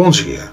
Bom dia.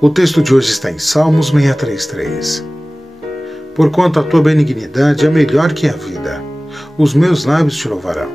O texto de hoje está em Salmos 633. Porquanto a tua benignidade é melhor que a vida, os meus lábios te louvarão.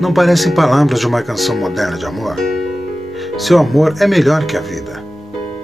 Não parecem palavras de uma canção moderna de amor? Seu amor é melhor que a vida.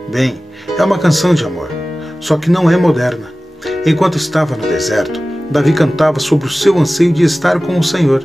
Bem, é uma canção de amor, só que não é moderna. Enquanto estava no deserto, Davi cantava sobre o seu anseio de estar com o Senhor.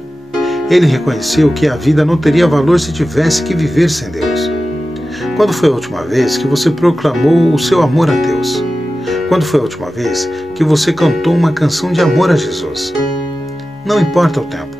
Ele reconheceu que a vida não teria valor se tivesse que viver sem Deus. Quando foi a última vez que você proclamou o seu amor a Deus? Quando foi a última vez que você cantou uma canção de amor a Jesus? Não importa o tempo.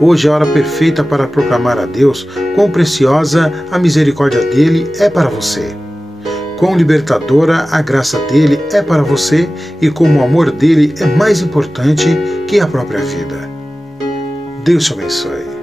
Hoje é a hora perfeita para proclamar a Deus quão preciosa a misericórdia dele é para você. Quão libertadora a graça dele é para você e como o amor dele é mais importante que a própria vida. Deus te abençoe.